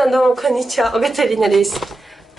さんどうもこんにちは、小形里奈です。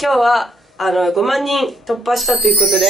今日は、あの、5万人突破したということで、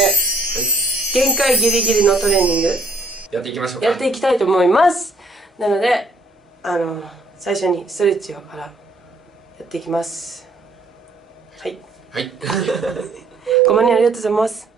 限界ギリギリのトレーニング、やっていきましょうかやっていきたいと思います。なので、あの、最初にストレッチをからやっていきます。はい。はい 5万人ありがとうございます。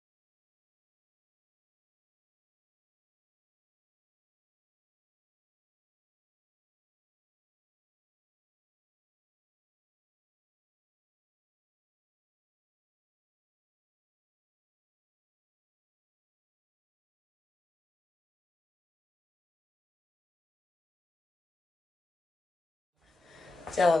じゃあ、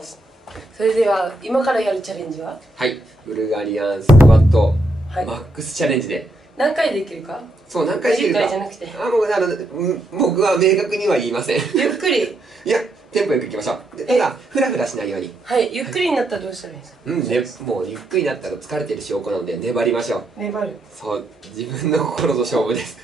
それでは、今からやるチャレンジは？はい。ブルガリアンスクワット、はい。マックスチャレンジで。何回できるか？そう何回できるか。10回じゃなくて。あもうあのうん僕は明確には言いません。ゆっくり？いやテンポよくいきましょう。でただフラフラしないように。はい、ゆっくりになったらどうしたらいいですか？うんねもうゆっくりになったら疲れてる証拠なので粘りましょう。粘る。そう自分の心と勝負です。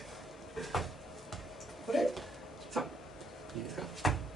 これさあいいですか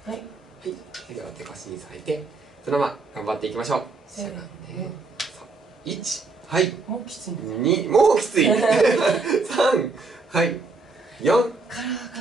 はい。はい手を手腰に添えてそのまま頑張っていきましょう。せーの。1はい。もうきついんだ。二もうきつい。三はい。四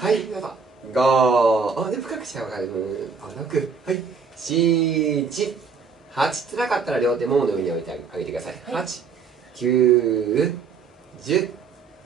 はい。どうぞ五あで深くしちゃうから六はい。七八辛かったら両手ももの上に置いてあげてください。はい。八九十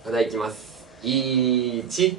まだいきます。一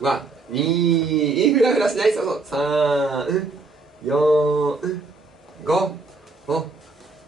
は二フラフラしない。そうそう。三四五五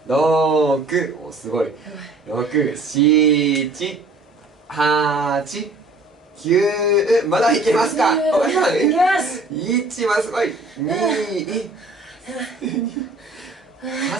六おすごい。六七八九まだいけますか？おばさんいきます。一はす。ごい。二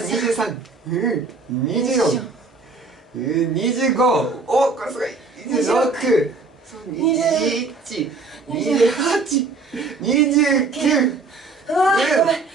二十三うん二十四う。ん二十五おこれすごい。二十六二十一二十八二十九。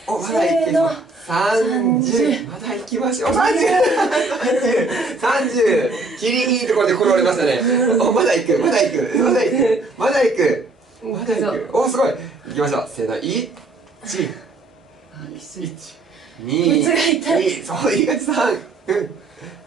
おまだいけそう三十。まだいきましょう三十。三十。キリいいところで転がりましたね。おまだいく。まだいく。まだいく。まだいく。まだいくおすごい。いきましょう。せーの。一一二二そういい感じ三うん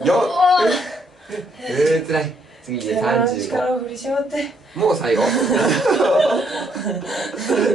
四うんつらい次で三十五。力を振り絞って。もう最後。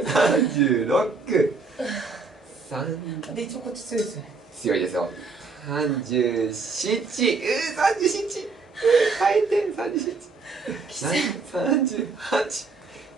三十六。三。で、いつもこっち強いですよね。強いですよ。三十七。うー三十七。回転三十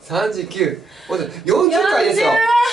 きつい。七三十八三十九もう四十回ですよ。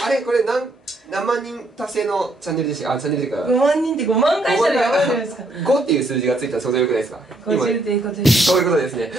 あれこれ何何万人達成のチャンネルでした？あチャンネルでか。5万人って5万回したらやばいじゃないですか。5っていう数字がついたら想像よくないですか？今50っていうことです。そういうことですね。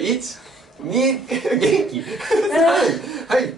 一二元気。三はい。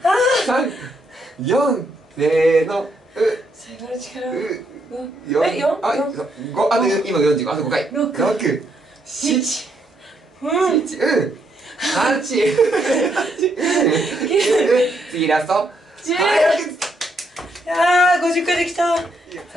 三四せーのう。最後の力。を。うえ四？あ四？五あと今四十五。あと五回。六。六。七。一。うん。七。うん八八うん次ラスト。十。はいああ、50回できた。は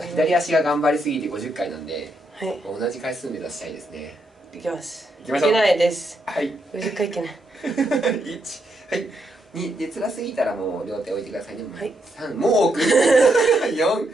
左足が頑張りすぎて50回なんでい。同じ回数目指したいですね。いきます。いきましょう。けないです。はい。50回いけない。一はい。二で辛すぎたらもう両手置いてくださいね。はい。三。もう奥 四。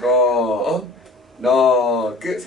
五。六。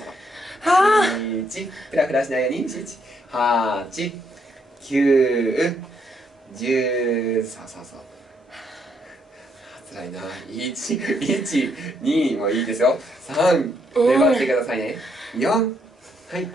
は一。フラフラしないように。七八九十そうそうそう辛いな。一一二もいいですよ。三粘ってくださいね。四はい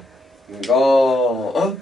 五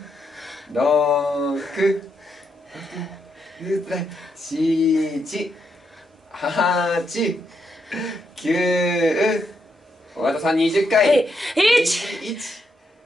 六七八九和田さん20回はい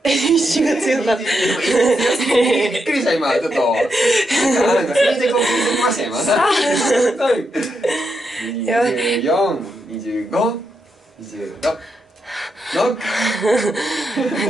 一一一が強かった。びっくりした今。ちょっとなんか数字こう気づきましたよ今。やばい二十四二十五二十六。六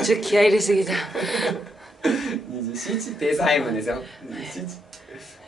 ちょっと気合い入れすぎた。二十七ペース配分ですよ。二十七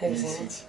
そうですね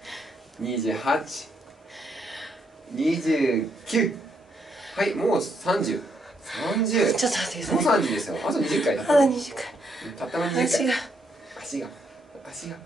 二十八二十九。はいもう三十三十。ちょっと待ってください。もう三十ですよ。あと20回。だま回。たったの20回。足が。足が。足が。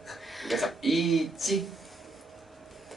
皆さん1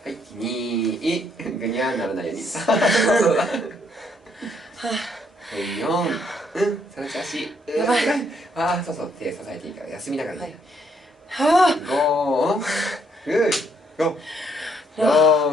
はい2ぐにゃーならないように。そうだはい4うん。その調子。やばい。ああそうそう。手支えていいから休みながらねいはあ。5 6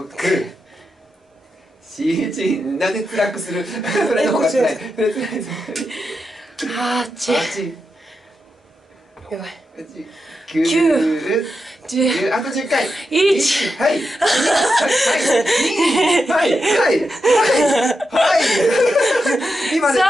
6ちいちなぜ辛くする？それの方が辛いそい。あーちやばい。九。十。あと十回。一。はい。はい。はい。はい。はい。はい。今で。す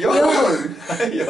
四。四。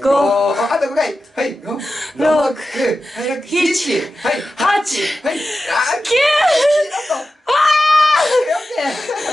五。あと五回。はい。六、はい。六、七、八はい。あ、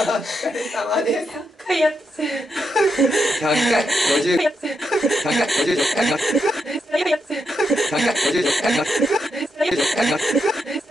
お疲れ様です。100回やったぜ100回、50、やったぜ100回、50、100回、やったぜ100回、50、100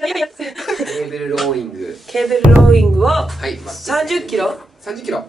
回、やったぜケーブルローイング。ケーブルローイングをはい、30キロ30キロ。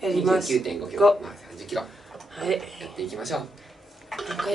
やります29.5キロ。まあ、30キロ。はいやっていきましょう。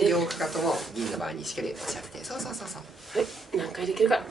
両かかとを銀のバーにしっかり押し当てて、そうそうそうそう。はい何回できるか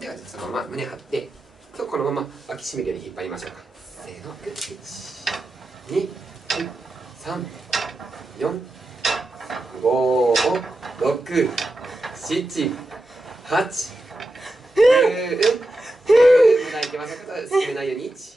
では、そのまま胸張って、そうこのまま脇締めるように引っ張りましょうか。せーの、1、2、3、4、5、6、7、8、9、まだいけません。肩すくめないように。1、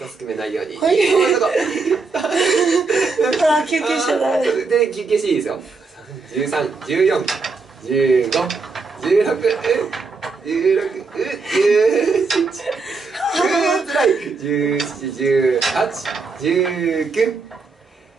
肩すくめないように。はいそうそうそうああ休憩しちゃダメで休憩していいですよ13、14、15、16、16、17、うんつらい17、18、19、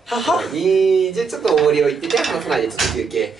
はは20ちょっと重りをいってて離さないでちょっと休憩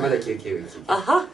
まだ休憩休憩あは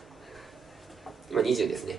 今20ですね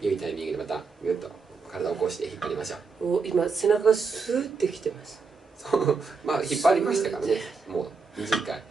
良いタイミングでまたぐっと体を起こして引っ張りましょう。お今背中がスーってきてます。そ うまあ引っ張りましたからね。もう20回。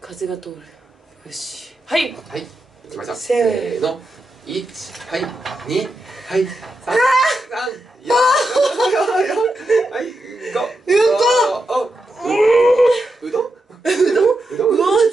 風が通る。よし。はい。はい、行きましょう。せーの。一、はい、二、はい、三、三、四、四、はい、五。うん。こ。お。うどん？うどん？うどん？うどん？うどん。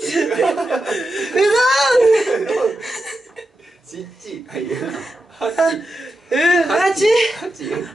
うん八？八？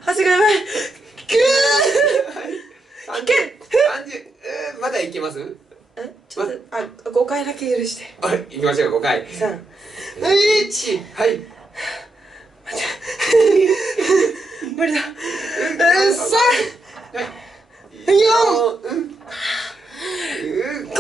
足がやばいキュ三十？三十？うんまだいけます？ーえちょっとあ5回だけ許してはい、行きましょう、五回。3一、はい。無理だうん三はい。四。五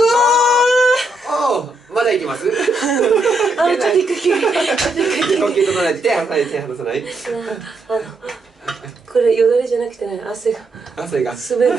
おお、まだいきます？あちょっと呼吸整えて手離さない？手離さない？あのこれよだれじゃなくてね汗が。汗が。滑る。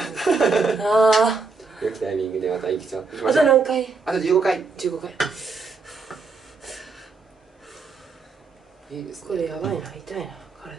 あ良きタイミングでまた行きちゃう。ああと何回？あと15回。15回。いいですこれやばいな。痛いな体。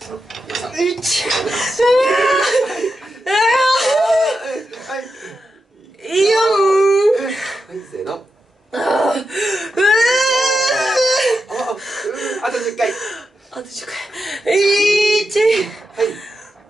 はい。一はい四はいせーの。うーあうんあと10回。あと10回。一はい。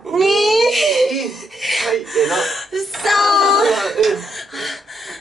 二はいせーの。三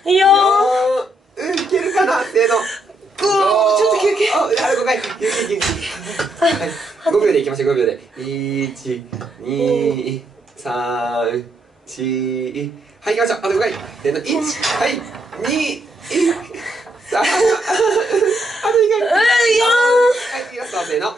うん四うんいけるかなせーの。五ちょっと休憩。ああ5回休憩休憩。はい。5秒でいきましょう5秒で。1 2 3 4はい行きましょう。あと5回。せーの1はい2 3あと2回うん四はいせーのは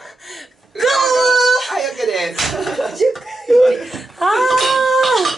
い OK です。あ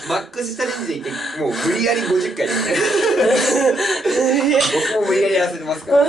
マックスチャレンジでいってもう無理やり50回ですね僕も無理やりやらせてますから。ー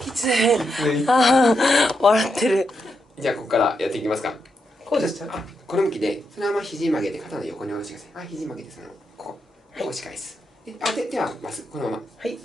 きついあー笑ってるじゃあここからやって。いきますかこうでしたあこの向きでそのまま肘曲げて肩の横に下ろしてください。あ肘曲げてそのこう押し返す。であ手手はまっすぐこのまま。はい。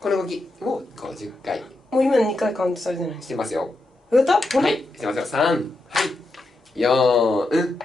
この動きもう50回。もう今の2回カウントされてない。してますよ。やった？はいしてますよ。3はい。4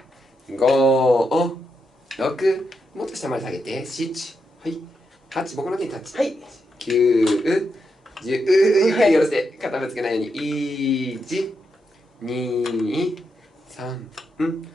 5 6もっと下まで下げて。7はい。8僕の手にタッチ。はい。9 10ゆっくりはい下ろして。肩ぶつけないように。1 2、3、うん、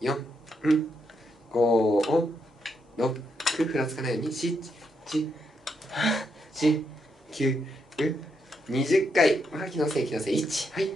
4、うん、5、6、ふらつかないように、7、8、9、うん、20回、まあ、気のせい、気のせい、1、はい、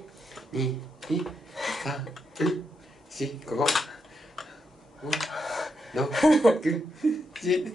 2、2、3、うん、4、ここ、5、6、7、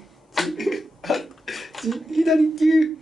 8、左9、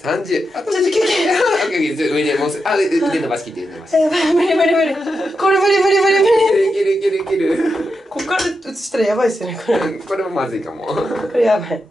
30、あとちょっと休憩オッケーオッケー上でもうすあ、腕腕伸ばしきって腕伸ばし。やばい無理無理無理これ無理無理無理無理いけるいけるいけるいける。ここから映したらやばいですよね これこれもまずいかも。これやばい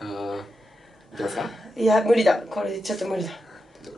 あーいきますか？いや無理だこれちょっと無理だ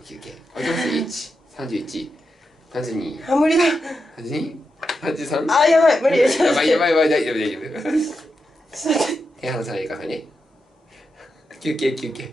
休憩。あ、いきます？1、31、32、あ無理だ32、33。あやばい無理やばいやばいやばい大丈夫大丈夫。手離さないでくださいね。休憩休憩。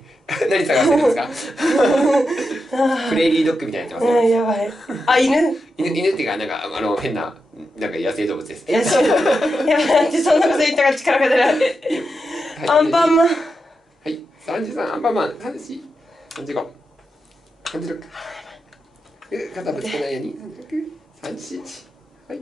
何探してるんですか？プレーリードッグみたいになってますうんね。やばいあ犬？犬犬っていうか、なんか、あの、変な、なんか野生動物です。野生動やいそんなこと言ったら力が出ない、アンパンマン。はい。アンパンマン。三十四、三36肩ぶつけないように。3637はい。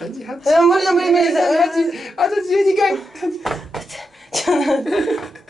あ無理だ無理無理。だあと ち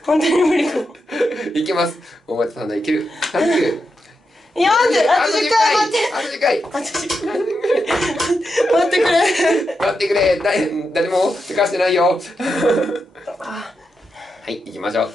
本当に無理か います。大町さんのいける。39 40あと10回。待って。あと10回。待ってくれ。待ってくれ。誰誰もせかしてないよ。はい行きましょう。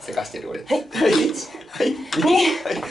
せかしてる俺。はい。はい。はい。はい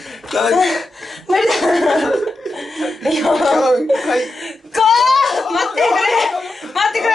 無理だ。よはい。ゴ待ってくれ。待ってくれ。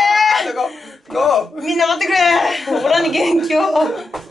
ゴみんな待ってくれ。オに元気を。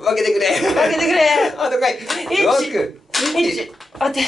分けてくれ。分けてくれ。あとかい。1 1待って。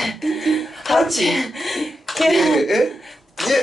八九チ十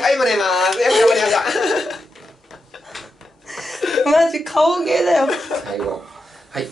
はいもらいます。よい頑張りました。マジ顔芸だよ。最後。はい。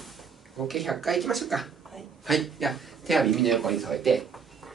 合計百回いきましょうか。はい、はい、じゃ手は耳の横に添えて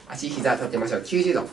足膝立てましょう。九十度。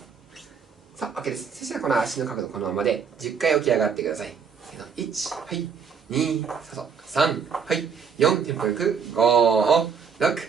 さあオッケーです。そしたらこの足の角度このままで十回起き上がってください。一の。1はい。2そはい。4テンポよく。五、六。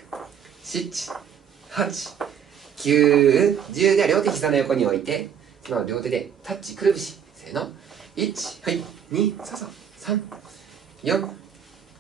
七。八。9、10では両手膝の横に置いて、その両手でタッチ、くるぶし。せーの。1、はい。2、そうそう。3、4、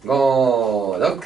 5、6、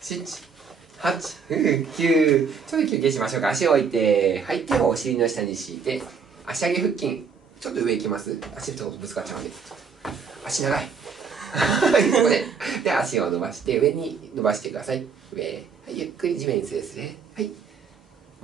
7、8、9、ちょっと休憩しましょうか。足を置いて、はい、手をお尻の下に敷いて、足上げ腹筋、ちょっと上行きます足ちょっとぶつかっちゃうんで。足長い。はい、ここで。で、足を伸ばして、上に伸ばしてください。上。はい、ゆっくり地面にすれすれ。はい。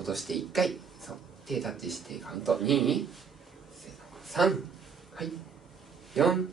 戻して1回。そう。手タッチして、カウント。2、3、はい。4、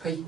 はい。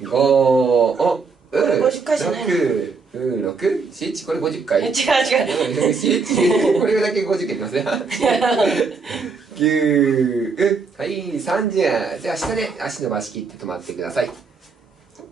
5、お、う50回じゃないの？6、うん、6、7、これ50回。違う違う7これだけ50回いきますね。9、はい、30。じゃあ下で足伸ばしきって止まってください。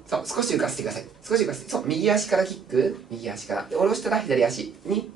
そう、少し浮かせてください。少し浮かせて、そう、右足からキック、右足から。で、下ろしたら左足に、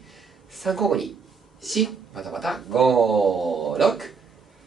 3交互に、4、バタバタ、5、6、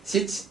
7、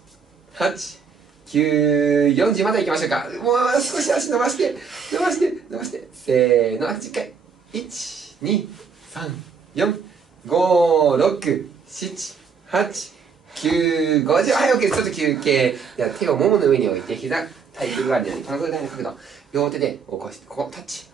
8、9、40まで行きましょうか。もう少し足伸ばして、伸ばして、伸ばして、せーの、10回。1、2、3、4、5、6、7、8、9、50。はい、OK です。ちょっと休憩。では手をももの上に置いて、膝、体育座りのように、このぐらいの角度。両手で起こして、ここ、タッチ。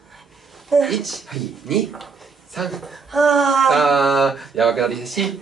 1、はい、2、3、はあー、やばくなってきた。4、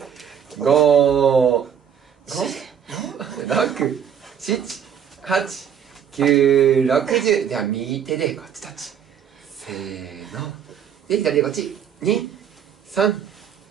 5、5、6、7、8、9、60。では、右手でこっちタッチ。せーの。で、左でこっち。2、3、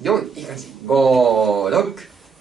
4、いい感じ。5、6、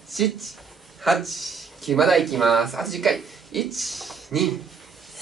7、8、9まだ行きます。あと10回。1、2、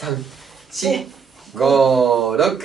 3、4、5、6、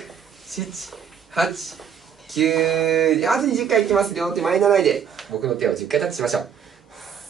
7、8、9、であと20回いきます。両手前習いで。僕の手を10回タッチしましょう。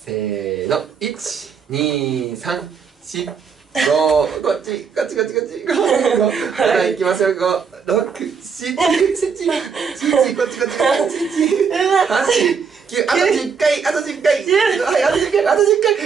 せーの。1、2、3、4、5、こっち、こっち、こっち、こっち、5、5、はい、行きましょう。5、6、7、7、7、こっち、こっち、こっち、7、8、9、あと10回、あと10回。はい、あと10回、あと10回。尾形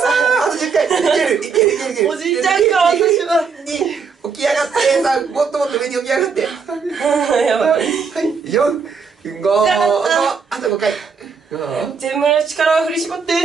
さん、あと10回。いける、いける、いける、いける。おじいちゃんか私はに起き上がって、さ、もっともっと上に起き上がって。いやばいはい、四、五、あと五回。五全部の力を振り絞って六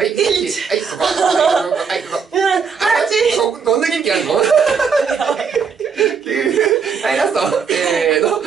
はい、はいはいここはいここはいこここどんな元気あるの九はいラストせーの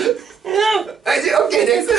はいじゃあ OK です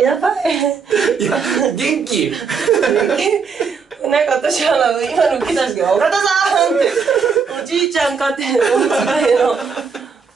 やばいいや元気なんか私はあの今の聞いたんですけど「岡田さん!」っておじいちゃんかっておむつ替えの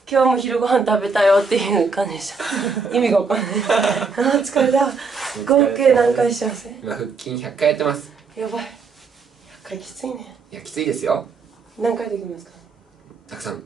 今日も昼ご飯食べたよっていう感じでした。意味がわかんないあー疲れた。合計何回してます？今腹筋100回やってます。やばい。100回きついね。いやきついですよ。何回できますか？たくさん。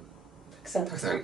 たくさん。たくさん。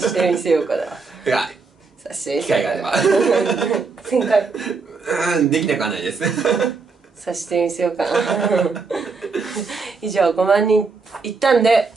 さしてみせようかな。うわさして機会があれば。1000回。うんできなくはないです。さしてみせようかな。以上5万人いったんで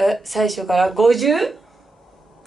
え最初から？50?50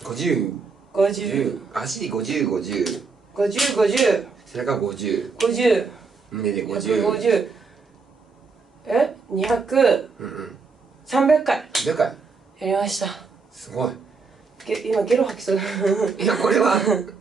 50 50 10足で5050 50 50背中50 50胸で50 150え200うんうん。300回。だからやりました。すごい。ゲ今ゲロ吐きそう。いやこれは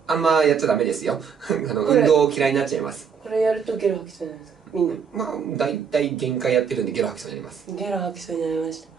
あんまやっちゃダメですよ。あのこれ。運動嫌いになっちゃいます。これやるとゲロ吐きそうになるんです。かみんな。まあ大体限界やってるんでゲロ吐きそうになります。ゲロ吐きそうになりました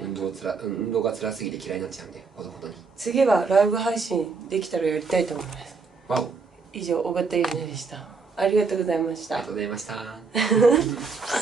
運動つらうん運動が辛すぎて嫌いになっちゃうんでほどほどに。次はライブ配信できたらやりたいと思います。わお。以上小形ゆねでした。ありがとうございました。ありがとうございました